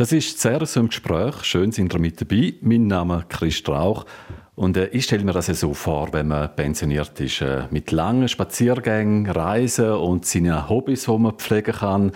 Das ist sehr so im Gespräch. Schön sind ihr mit dabei. Mein Name ist Chris Strauch. Und äh, ich stelle mir das ja so vor, wenn man pensioniert ist, äh, mit langen Spaziergängen, Reisen und seinen Hobbys, die man pflegen kann.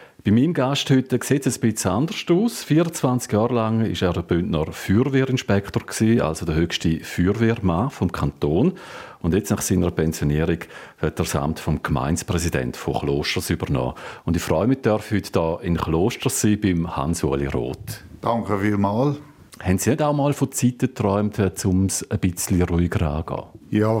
Bei meinem Gast heute sieht es ein bisschen anders aus. 24 Jahre lang war er der Bündner Feuerwehrinspektor, also der höchste Feuerwehrmann vom Kanton. Und jetzt nach seiner Pensionierung hat er das Amt vom Gemeinspräsident von Klosters übernommen. Und ich freue mich, darf heute hier in Klosters sein beim Hans-Uli Roth. Danke vielmals. Haben Sie nicht auch mal von Zeiten geträumt, um es ein bisschen ruhiger anzugehen? Ja,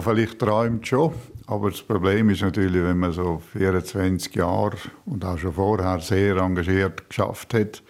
vielleicht träumt schon. Aber das Problem ist natürlich, wenn man so 24 Jahre und auch schon vorher sehr engagiert geschafft hat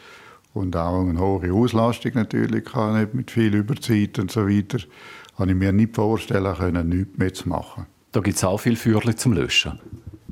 und auch eine hohe Auslastung natürlich hat, mit viel Überzeit und so weiter, habe ich mir nicht vorstellen können, nichts mehr zu machen. Da gibt es auch viel Feuerchen zum Löschen.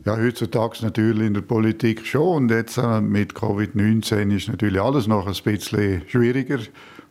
Ja, heutzutage natürlich in der Politik schon. Und jetzt äh, mit Covid-19 ist natürlich alles noch ein bisschen schwieriger.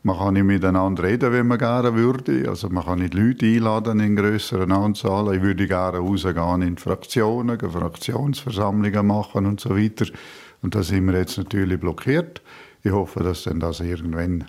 Man kann nicht miteinander reden, wenn man gerne würde. Also man kann nicht Leute einladen in größeren Anzahlen. Ich würde gerne rausgehen in Fraktionen, Fraktionsversammlungen machen und so weiter. Und da sind wir jetzt natürlich blockiert. Ich hoffe, dass dann das irgendwann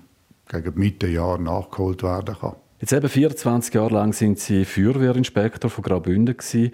gegen Mitte Jahr nachgeholt werden kann. Jetzt eben 24 Jahre lang sind Sie Feuerwehrinspektor von Graubünden gewesen.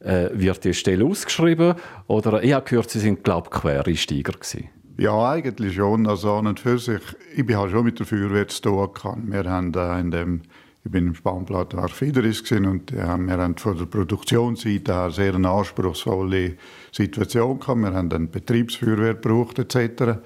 Äh, wird die Stelle ausgeschrieben oder ich habe gehört, Sie sind glaube Quereinsteiger gewesen. Ja, eigentlich schon. Also an und für sich, ich bin halt schon mit der Feuerwehr zu tun gehabt. Wir haben in dem, ich bin im Spannblatt war Fideris und äh, wir haben von der Produktionsseite her sehr eine anspruchsvolle Situation gehabt. Wir haben dann Betriebsfeuerwehr gebraucht etc.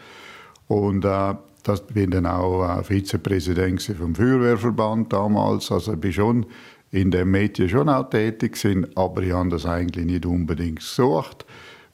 Und äh, das bin dann auch äh, Vizepräsident vom Feuerwehrverband damals. Also ich bin schon in dem Medien schon auch tätig gewesen, aber ich habe das eigentlich nicht unbedingt gesucht.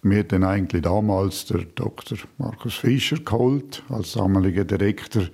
Mir dann eigentlich damals der Dr. Markus Fischer geholt, als damaliger Direktor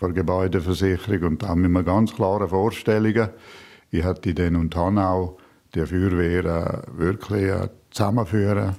der Gebäudeversicherung und auch mit einer ganz klaren Vorstellungen. Ich hätte dann und habe auch die Feuerwehr äh, wirklich äh, zusammenführen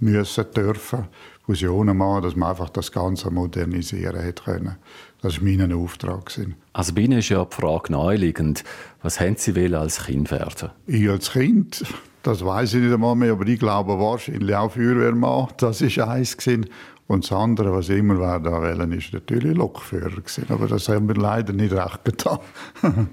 müssen, dürfen, Fusionen machen, dass man einfach das Ganze modernisieren hätte können. Das war mein Auftrag. Also bei Ihnen ist ja die Frage naheliegend, was haben Sie als Kind werden? Ich als Kind das weiß ich nicht einmal mehr, aber ich glaube wahrscheinlich auch Feuerwehrmann. Das war eins. Gewesen. Und das andere, was ich immer werden wollen, ist natürlich Lokführer. Gewesen. Aber das haben wir leider nicht recht getan.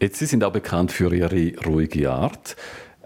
Jetzt, Sie sind auch bekannt für Ihre ruhige Art.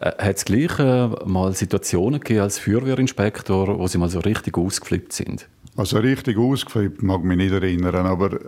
Äh, hat es gleich äh, mal Situationen gegeben als Feuerwehrinspektor, wo Sie mal so richtig ausgeflippt sind? Also richtig ausgeflippt mag ich mich nicht erinnern, aber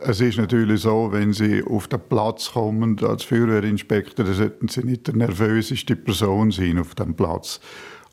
es ist natürlich so, wenn Sie auf den Platz kommen als Feuerwehrinspektor, dann sollten Sie nicht die nervöseste Person sein auf dem Platz.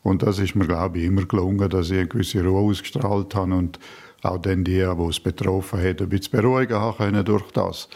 Und das ist mir, glaube ich, immer gelungen, dass ich eine gewisse Ruhe ausgestrahlt habe und auch dann die, die es betroffen hat, ein bisschen beruhigen können durch das.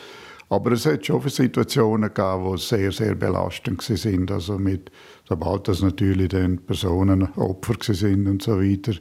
Aber es hat schon Situationen gegeben, die sehr, sehr belastend sind. Also mit, sobald das natürlich dann Personen Opfer sind und so weiter.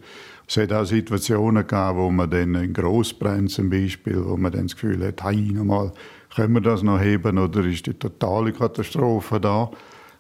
Es hat auch Situationen gegeben, wo man dann in Grossbrand zum Beispiel, wo man dann das Gefühl hat, hey, nochmal, können wir das noch heben oder ist die totale Katastrophe da?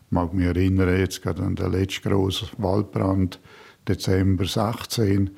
Ich mag mich erinnern, jetzt gerade an den letzten grossen Waldbrand, Dezember 16,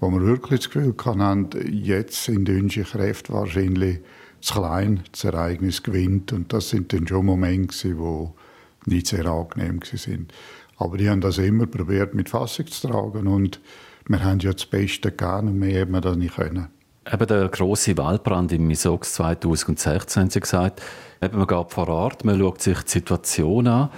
wo wir wirklich das Gefühl hatten, jetzt sind unsere Kräfte wahrscheinlich zu klein, das Ereignis gewinnt. Und das sind dann schon Momente, die nicht sehr angenehm waren. Aber die haben das immer probiert mit Fassung zu tragen und wir haben ja das Beste gegeben und mehr hätten wir das nicht können. Eben der grosse Waldbrand im Misox 2016, haben Sie gesagt. Eben, man geht vor Ort, man schaut sich die Situation an.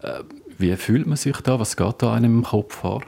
Äh, wie fühlt man sich da? Was geht da einem im Kopf vor?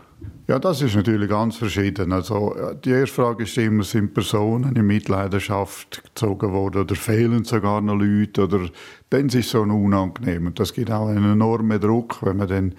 Ja, das ist natürlich ganz verschieden. Also, die erste Frage ist immer, sind Personen in Mitleidenschaft gezogen worden oder fehlen sogar noch Leute? Oder dann ist es so unangenehm. Und das gibt auch einen enormen Druck, wenn man dann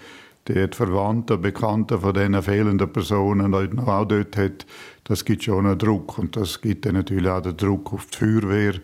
die Verwandten, Bekannten von diesen fehlenden Personen auch dort hat, das gibt schon einen Druck. Und das gibt dann natürlich auch den Druck auf die Feuerwehr,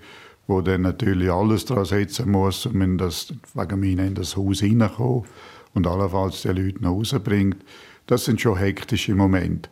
wo dann natürlich alles daran setzen muss, um in das, wegen mir in das Haus hineinkommen und allenfalls die Leute nach Hause bringt. Das sind schon hektische Momente.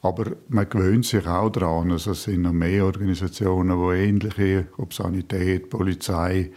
Aber man gewöhnt sich auch daran. Also es sind noch mehr Organisationen, die ähnliche, ob Sanität, Polizei,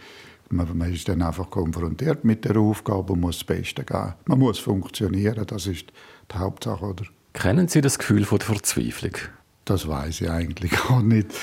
man, man ist dann einfach konfrontiert mit der Aufgabe und muss das Beste geben. Man muss funktionieren, das ist die Hauptsache. Oder? Kennen Sie das Gefühl von der Verzweiflung? Das weiß ich eigentlich gar nicht.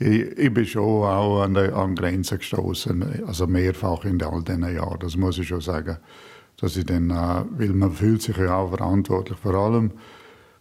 Ich, ich bin schon auch an, der, an Grenzen gestoßen, also mehrfach in all diesen Jahren. Das muss ich schon sagen, dass ich dann, äh, weil man fühlt sich ja auch verantwortlich, vor allem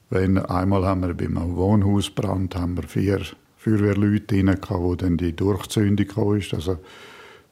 wenn einmal haben wir bei einem Wohnhausbrand haben wir vier Feuerwehrleute rein, wo dann die Durchzündung kam. Also,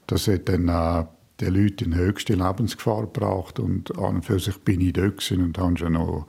das hat dann äh, die Leute in höchste Lebensgefahr gebracht und an und für sich bin ich dort und habe schon noch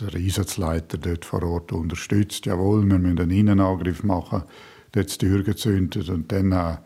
den Einsatzleiter dort vor Ort unterstützt. Jawohl, wir müssen einen Innenangriff machen, dort die Tür gezündet und dann, äh,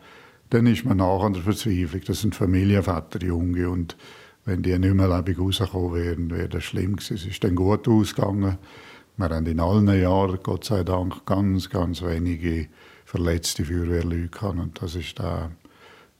dann ist man nach an der Verzweiflung. Das sind Familienväter, Junge und wenn die nicht mehr lebendig rausgekommen wären, wäre das schlimm gewesen. Es ist dann gut ausgegangen. Wir haben in allen Jahren, Gott sei Dank, ganz, ganz wenige verletzte Feuerwehrleute gehabt und das ist da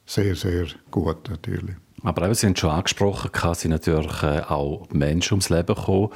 sehr, sehr gut natürlich. Aber eben, Sie haben schon angesprochen, sind natürlich äh, auch Menschen ums Leben gekommen.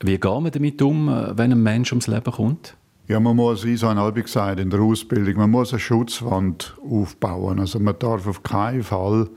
Wie gehen wir damit um, äh, wenn ein Mensch ums Leben kommt? Ja, man muss, wie so ein gesagt, in der Ausbildung, man muss eine Schutzwand aufbauen. Also man darf auf keinen Fall,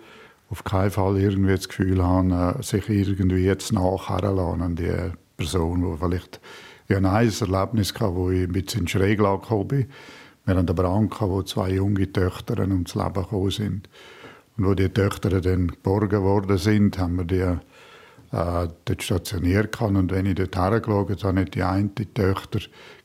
auf keinen Fall irgendwie das Gefühl haben, äh, sich irgendwie jetzt nachher an die Person, die vielleicht ich hatte ein Erlebnis, wo ich ein bisschen Schräglage gekommen bin. Wir hatten einen Brand, wo zwei junge Töchter ums Leben gekommen sind. Und wo die Töchter dann geborgen worden sind, haben wir die äh, dort stationiert. Und wenn ich dort hergeschaut habe, hat die eine die Tochter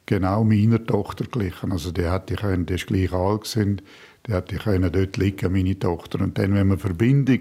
genau meiner Tochter glichen. Also die ich können, die ist gleich alt gewesen, die ich können dort liegen, meine Tochter. Und dann, wenn man Verbindung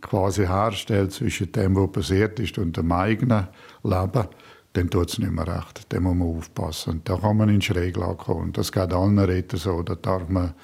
quasi herstellt zwischen dem, was passiert ist und dem eigenen Leben, dann tut es nicht mehr recht. Da muss man aufpassen. Und da kann man in Schräglage kommen. Das geht allen Rettern so. Da darf man,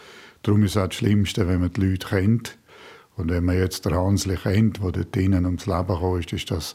darum ist es das Schlimmste, wenn man die Leute kennt. Und wenn man jetzt den Hansli kennt, der dort drinnen ums Leben gekommen ist, ist das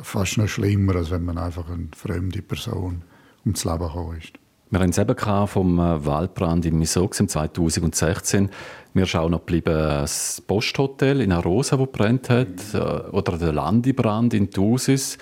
fast noch schlimmer, als wenn man einfach eine fremde Person Leben gekommen ist. Wir haben es eben vom äh, Waldbrand in Misox im 2016. Mir ist auch noch geblieben das Posthotel in Arosa, das brennt hat, äh, oder der Landebrand in Thusis.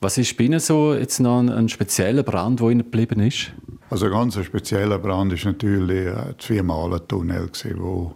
Was ist bei Ihnen so jetzt noch ein, ein spezieller Brand, der Ihnen geblieben ist? Also ein ganz spezieller Brand ist natürlich der Viermalen-Tunnel, wo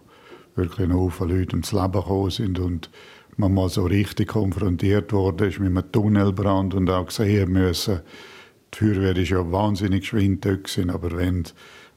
wirklich noch viele Leute ums Leben gekommen sind und man mal so richtig konfrontiert wurde ist mit einem Tunnelbrand und auch gesehen müssen, die Feuerwehr ist ja wahnsinnig geschwind dort aber wenn,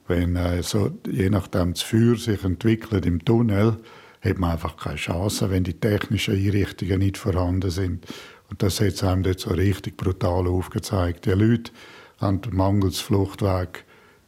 wenn äh, so, je nachdem das Feuer sich entwickelt im Tunnel, hat man einfach keine Chance, wenn die technischen Einrichtungen nicht vorhanden sind. Und das hat einem dort so richtig brutal aufgezeigt. Die Leute haben mangels Fluchtweg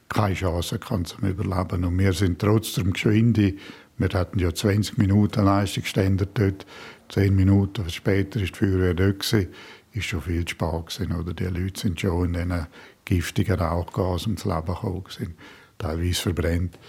keine Chance kann zum Überleben. Und wir sind trotzdem geschwinde. Wir hatten ja 20 Minuten Leistungsständer dort. 10 Minuten später ist die Feuerwehr dort gewesen. Ist schon viel zu spät gewesen, oder? Die Leute sind schon in diesen giftigen Rauchgasen ums Leben gekommen, teilweise verbrennt.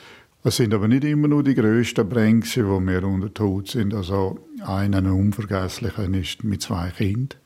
Es sind aber nicht immer nur die grössten Brände, die wir unter Tod sind. Also einen unvergesslichen ist mit zwei Kindern.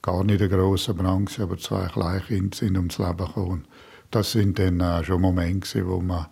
Gar nicht ein grosser Brand, aber zwei kleine Kinder sind ums Leben gekommen. Das sind dann äh, schon Momente, wo man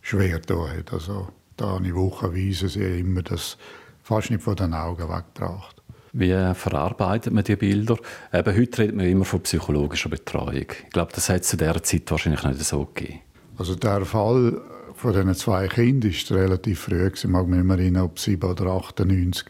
schwer da hat. Also da habe ich wochenweise sie immer das fast nicht von den Augen weggebracht. Wie verarbeitet man die Bilder? Eben, heute redet man immer von psychologischer Betreuung. Ich glaube, das hat es zu dieser Zeit wahrscheinlich nicht so gegeben. Also der Fall von diesen zwei Kindern ist relativ früh. Ich mag mich immer erinnern, ob 7 oder 98.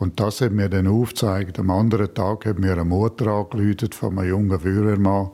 Und das hat mir dann aufgezeigt. Am anderen Tag hat mir eine Mutter angerufen von einem jungen Feuerwehrmann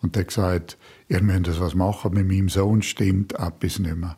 und hat gesagt, ihr müsst was machen, mit meinem Sohn stimmt etwas nicht mehr.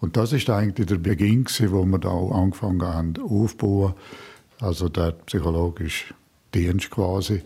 Und das ist eigentlich der Beginn, wo wir da angefangen haben aufzubauen. Also der psychologische Dienst quasi.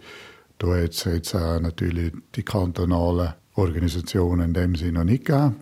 Da hat es jetzt auch natürlich die kantonalen Organisationen in dem Sinne noch nicht gegeben.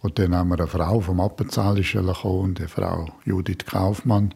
Und dann haben wir eine Frau vom Appenzell gekommen, die Frau Judith Kaufmann.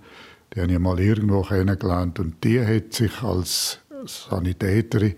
Die habe ich mal irgendwo kennengelernt. Und die hat sich als Sanitäterin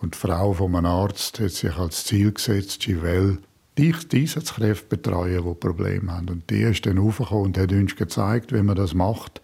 und Frau von einem Arzt hat sich als Ziel gesetzt, sie will die Einsatzkräfte betreuen, die Probleme haben. Und die ist dann aufgekommen und hat uns gezeigt, wie man das macht.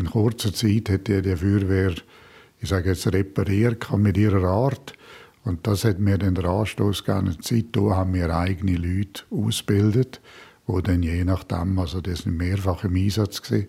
In kurzer Zeit hat die, Feuerwehr, ich sage jetzt, repariert mit ihrer Art. Und das hat mir den Anstoß gegeben. Seitdem haben wir eigene Leute ausgebildet, die dann je nachdem, also das sind mehrfach im Einsatz gewesen,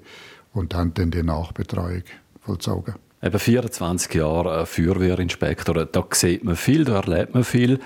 und haben dann die Nachbetreuung vollzogen. Eben 24 Jahre Feuerwehrinspektor, da sieht man viel, da erlebt man viel.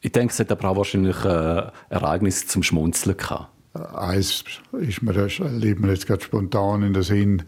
Ich denke, es hat aber auch wahrscheinlich ein Ereignis zum Schmunzeln gehabt. Eins ist mir, liegt mir jetzt gerade spontan in den Sinn.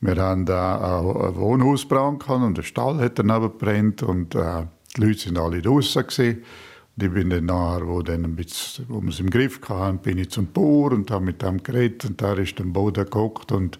Wir haben da einen Wohnhausbrand und der Stall hat daneben gebrannt und äh, die Leute sind alle draußen. Und ich bin dann nachher, wo, dann ein bisschen, wo wir es im Griff hatten, bin ich zum Bauer und habe mit dem geredet und der ist am Boden geguckt und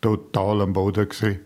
total am Boden gewesen.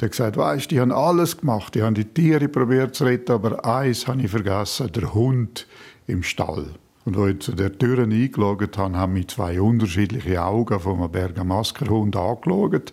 Der hat gesagt, weißt, die haben alles gemacht, die haben die Tiere probiert zu retten, aber eins habe ich vergessen, der Hund im Stall. Und als ich zu der Tür eingeschaut habe, haben mich zwei unterschiedliche Augen von einem Berger Maskerhund angeschaut.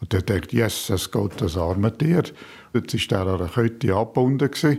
Und der dachte, yes, es geht das arme Tier. Jetzt war er an einer Kette abgebunden.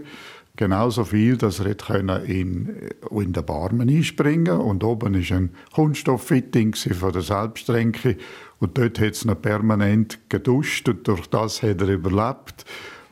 Genauso viel, dass er in, in den Barmen einspringen Und oben war ein Kunststofffitting von der Selbsttränke. Und dort hat es noch permanent geduscht und durch das hat er überlebt.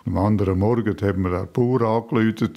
Am anderen Morgen haben wir den Bauer angerufen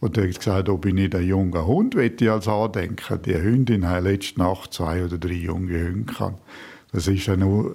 und er hat gesagt, ob ich nicht einen jungen Hund ich als andenken Die Hündin hat letzte Nacht zwei oder drei junge Hunde gehabt. Das ist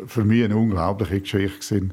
für mich eine unglaubliche Geschichte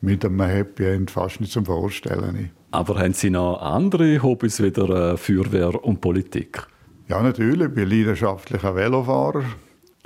mit einem Happy End fast nicht zum Vorstellen. Aber haben Sie noch andere Hobbys wie Feuerwehr und Politik? Ja, natürlich. Ich bin leidenschaftlicher Velofahrer.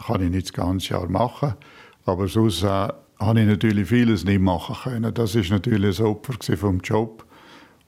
Kann ich nicht das ganze Jahr machen. Aber sonst äh, habe ich natürlich vieles nicht machen können. Das ist natürlich ein Opfer vom Job,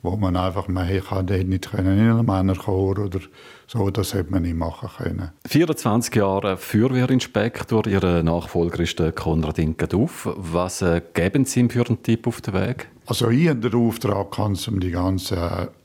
wo man einfach, man kann nicht können in einen Männerchor oder so, das hätte man nicht machen können. 24 Jahre Feuerwehrinspektor, Ihr Nachfolger ist Konradin Gaduff. Was äh, geben Sie ihm für einen Tipp auf den Weg? Also ich habe den Auftrag, um die ganzen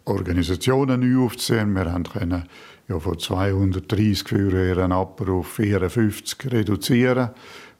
Organisationen neu aufzuziehen. Wir können ja, von 230 Feuerwehren ab auf 54 reduzieren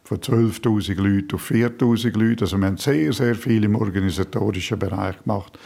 von 12.000 Leuten auf 4.000 Leute. Also wir haben sehr, sehr viel im organisatorischen Bereich gemacht.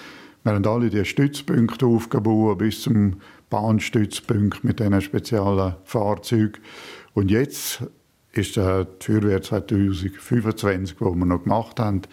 Wir haben alle die Stützpunkte aufgebaut, bis zum Bahnstützpunkt mit diesen speziellen Fahrzeugen. Und jetzt ist die Feuerwehr 2025, die wir noch gemacht haben,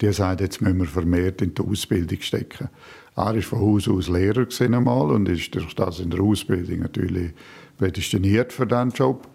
die sagt, jetzt müssen wir vermehrt in die Ausbildung stecken. Er war von Haus aus Lehrer einmal und ist durch das in der Ausbildung natürlich prädestiniert für diesen Job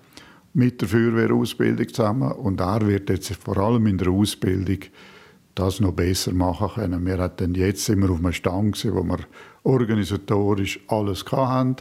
mit der Feuerwehrausbildung zusammen. Und er wird jetzt vor allem in der Ausbildung das noch besser machen können. Wir hatten jetzt immer auf einem Stand, wo wir organisatorisch alles hatten.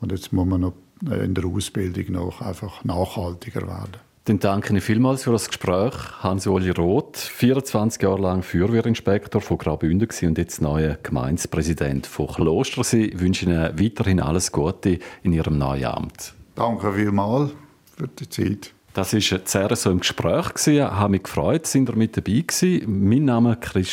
Und jetzt muss man noch in der Ausbildung noch einfach nachhaltiger werden. Dann danke ich vielmals für das Gespräch. Hans-Uli Roth, 24 Jahre lang Feuerwehrinspektor von Graubünden und jetzt neuer Gemeindepräsident von Klostersee. Ich wünsche Ihnen weiterhin alles Gute in Ihrem neuen Amt. Danke vielmals für die Zeit. Das war sehr so im Gespräch. Ich habe mich gefreut, sind ihr mit dabei gewesen. Mein Name ist Chris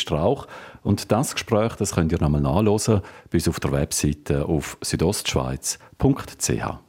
Strauch. Und das Gespräch das könnt ihr nochmal nachlesen, bis auf der Webseite auf südostschweiz.ch.